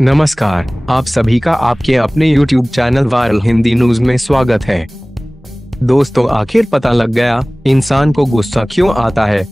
नमस्कार, आप सभी का आपके अपने YouTube channel viral Hindi news में स्वागत है। दोस्तों, आखिर पता लग गया, इंसान को गुस्सा क्यों आता है?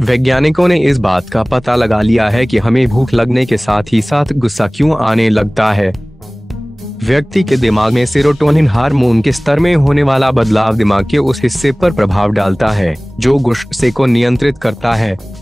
वैज्ञानिकों ने इस बात का पता लगा लिया है कि हमें भूख लगने के साथ ही साथ गुस्सा क्यों आने लगता है। व्यक्ति के दिमाग में सेरोटोनिन हार्मोन के स्तर में होने वाला बदलाव दिमाग के उस हिस्से पर प्रभाव डालता है, जो गुस्से को नियंत्रित करता है।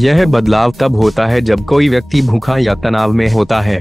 यह बदलाव तब होता है जब कोई व्यक्ति भूखा या तनाव में होता है।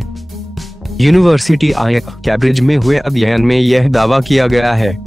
यूनिवर्सिटी आई कैब्रिज में हुए अध्ययन में यह दावा किया गया है।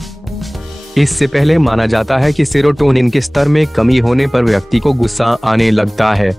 इससे पहले माना जाता है कि सेरोटोनिन के स्तर में कमी होने पर व्यक्ति को गुस्सा आने लगता है।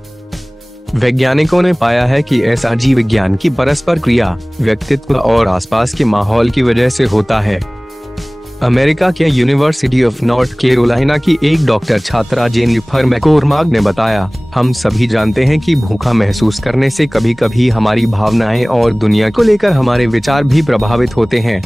वैज्ञानिकों ने पाया है कि ऐसा जीव विज्ञान की परस्पर क्रिया, व्यक्तित्व और आसपास के माहौल की वजह से होता है। अमेरिका के यूनिवर्सिटी ऑफ़ नॉर्थ केरोलाइना की एक डॉक्टर छात्रा जेनिफर मैकोरमाग ने बताया, हम सभी जानते हैं कि भूखा महसूस करने से कभी कभी हमारी भावनाएँ और दुनिया को लेकर हमारे विचार भी प्रभावित होते हैं।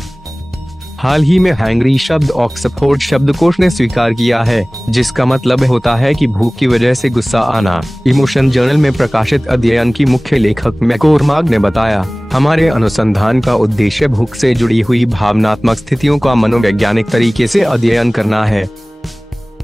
हाल ही में हैंगरी शब्द ऑक्सफोर्ड शब्दकोश ने स्वीकार किया है, जिसका मतलब होता है कि भूख की वजह से गुस्सा आना। इमोशन जर्नल में प्रकाशित अध्ययन की मुख्य लेखक मैकोरमाग ने बताया, हमारे अनुसंधान का उद्देश्य भूख से जुड़ी हुई भावनात्मक स्थितियों का मनोवैज्ञानिक तरीके से अध्ययन करना है।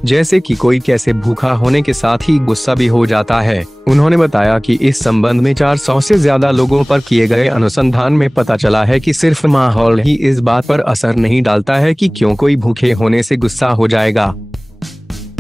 जैसे कि कोई कैसे भूखा होने के साथ ही गुस्सा भी हो जाता है। उन्होंने बताया कि इस संबंध में 400 से ज़्यादा लोगों पर किए गए अनुसंधान में पता चला है कि सिर्फ़ माहौल ही इस बात पर असर नहीं डालता है कि क्यों कोई भूखे होने से गुस्सा हो जाएगा।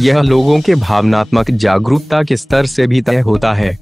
यह लोगों के भावनात्मक जागरूकता के स्तर से भी तय होता है।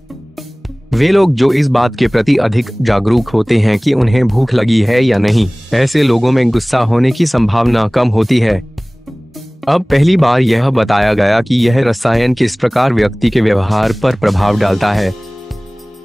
वे लोग जो इस बात के प्रति अधिक जागरूक होते हैं कि उन्हें भूख लगी है या नहीं, ऐसे लोगों में गुस्सा होने की संभावना कम होती है। अब पहली बार यह बताया गया कि यह रसायन किस प्रकार व्यक्ति के व्यवहार पर प्रभाव डालता है।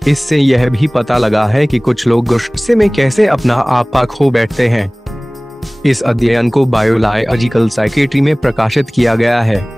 इससे यह भी पता लगा है कि कुछ लोग गुस्से में कैसे अपना आपा खो बैठते हैं। इस अध्ययन को बायोलॉजिकल साइकेट्री में प्रकाशित किया गया है।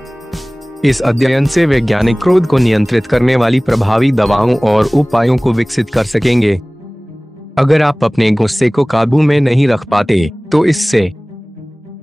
इस अध्ययन से वैज्ञानिक क्रोध को नियंत्रित करने वाली प्रभावी दवाओं और उपायों को विकसित कर सकेंगे। अगर आप अपने गुस्से को काबू में नहीं रख पाते तो इससे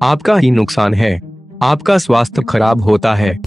आपका ही नुकसान है। आपका स्वास्थ्य खराब होता है।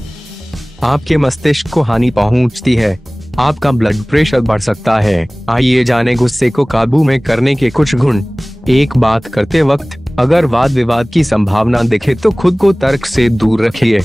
आपके मस्तिष्क को हानि पहुँचती है। आपका ब्लड प्रेशर बढ़ सकता है। आइए जाने गुस्से को काबू में करने के कुछ गुण। एक बात करते वक्त, अगर वाद विवाद की संभावना दिखे तो खुद को तर्क से दूर रखिए।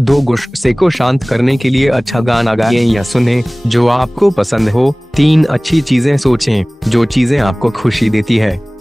दो गुस्से को शांत करने के लिए अच्छा गाना गाएँ या सुने, जो आपको पसंद हो। तीन अच्छी चीज़ें सोचें, जो चीज़ें आपको खुशी देती है।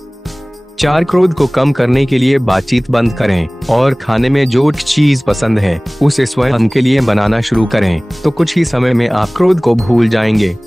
चार क्रोध को कम करने के लिए बातचीत बंद करें और खाने में जो चीज़ पसंद है, उसे स्वयं के लिए बनाना शुरू करें। तो कुछ ही समय में आप क्रोध को भूल जाएँगे।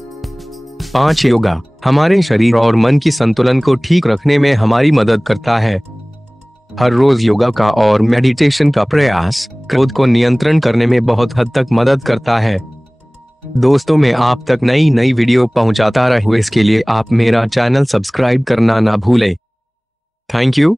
पाँच, योगा। हमारे शरीर और मन की संतुलन को ठीक रखने में हमारी मदद करता है। हर रोज योगा का और मेडिटेशन का प्रयास क्रोध को नियंत्रण करने में बहुत हद तक मदद करता है। दोस्तों, में आप तक नई नई वीडियो पहुंचाता रहूँ। इसके लिए आप मेरा चैनल सब्सक्राइब करना ना भूलें। Thank you.